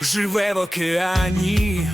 живе в океані,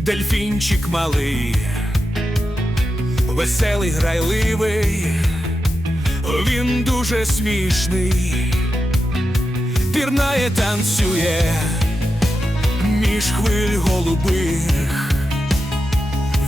дельфінчик малий, веселий, грайливий, він дуже смішний, пірнає, танцює між хвиль голубих,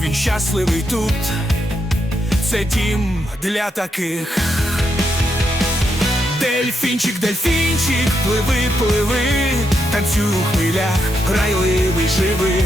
він щасливий тут, це дім для таких. Дельфінчик, дельфінчик, пливи, пливи, грайливий, живи,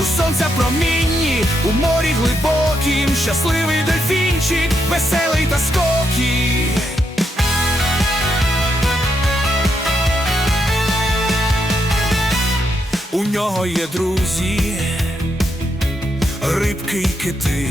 у сонця промінні, у морі глибокім, щасливий дельфінчик, веселий та скокій. У нього є друзі, рибки й кити,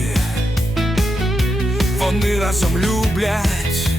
вони разом люблять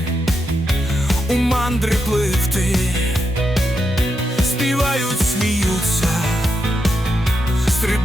у мандри пливти,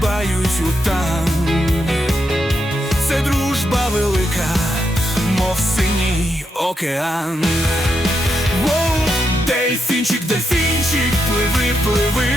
стрибають у танк. Це дружба велика, мов синій океан. Воу, дельфінчик, дельфінчик, пливи, пливи,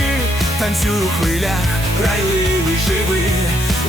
танцюй у хвилях, грайливий, живи,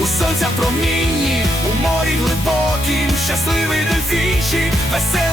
у сонця промінні, у морі глибокім, щасливий дельфінчик, веселий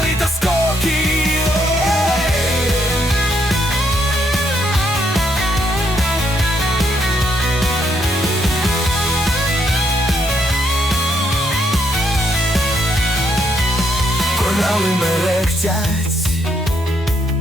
Корали мерехтять,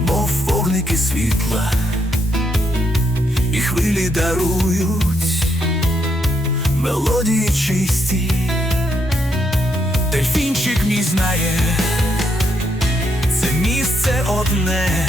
мов вогники світла, і хвилі дарують мелодії чисті, дельфінчик мій знає, це місце одне,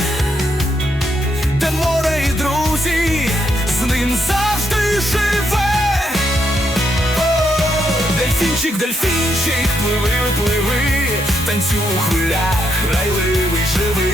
де море і друзі, з ним завжди живе. Дельфінчик, дельфінчик, пливи, пливи, танцюй у хвилях, грайливий, живи,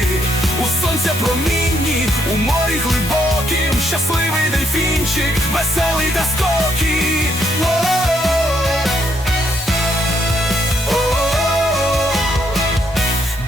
у сонця промінні, у морі глибокім, щасливий дельфінчик, веселий та скокій.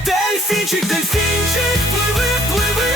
Дельфінчик, дельфінчик, пливи, пливи,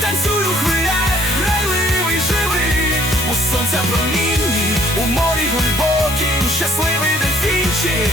танцюй у хвилях, грайливий, живий, у сонця промінні, у морі глибокім, щасливий дельфінчик,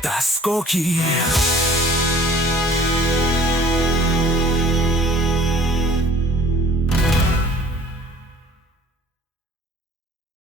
Та скокій.